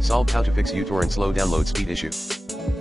Solve how to fix uTorrent slow download speed issue.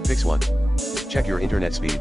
Fix 1. Check your internet speed.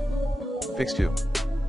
Fix 2.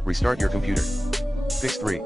Restart your computer. Fix 3.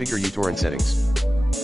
Configure uTorrent settings.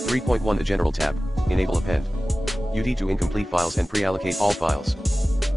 3.1 The General tab, Enable Append. UD to incomplete files and pre-allocate all files.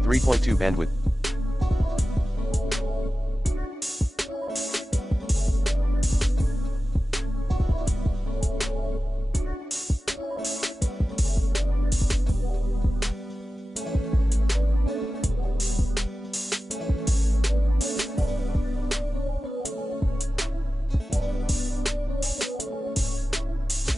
3.2 Bandwidth.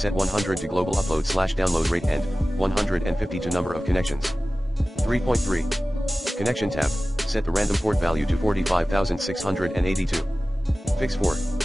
Set 100 to global upload slash download rate and 150 to number of connections. 3.3. Connection tab, set the random port value to 45,682. Fix 4.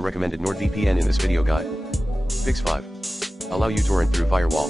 The recommended NordVPN in this video guide. Fix 5. Allow uTorrent through firewall.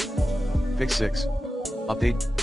Fix 6. Update.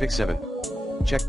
Fix 7. Check.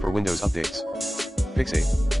For Windows updates. Fix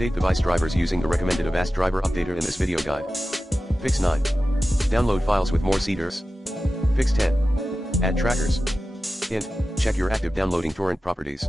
Update device drivers using the recommended Avast driver updater in this video guide. Fix 9. Download files with more seeders. Fix 10. Add trackers. Hint, check your active downloading torrent properties.